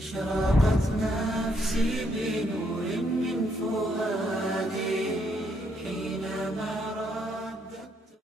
أشرقت نفسي بنور من فؤادي حينما رددت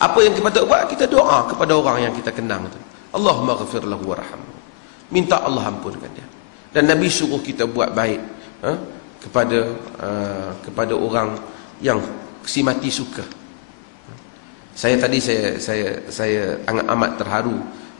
Apa yang kita patut buat? Kita doa kepada orang yang kita kenang tu. Allahumma ghafir lahu warhamhu. Minta Allah ampunkan dia. Dan Nabi suruh kita buat baik ha? kepada uh, kepada orang yang si mati suka. Saya tadi saya saya saya amat amat terharu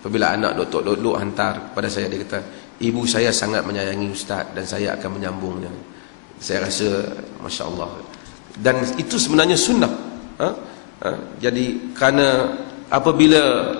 apabila anak Dr. Lok hantar kepada saya dia kata, "Ibu saya sangat menyayangi ustaz dan saya akan menyambungnya." Saya rasa masya-Allah. Dan itu sebenarnya sunnah. Ha? Ha? Jadi kerana apabila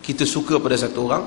kita suka pada satu orang,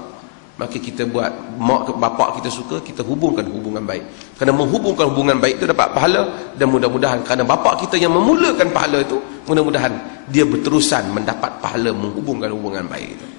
maka kita buat mak bapak kita suka, kita hubungkan hubungan baik. Kerana menghubungkan hubungan baik itu dapat pahala dan mudah-mudahan kerana bapak kita yang memulakan pahala itu, mudah-mudahan dia berterusan mendapat pahala menghubungkan hubungan baik itu.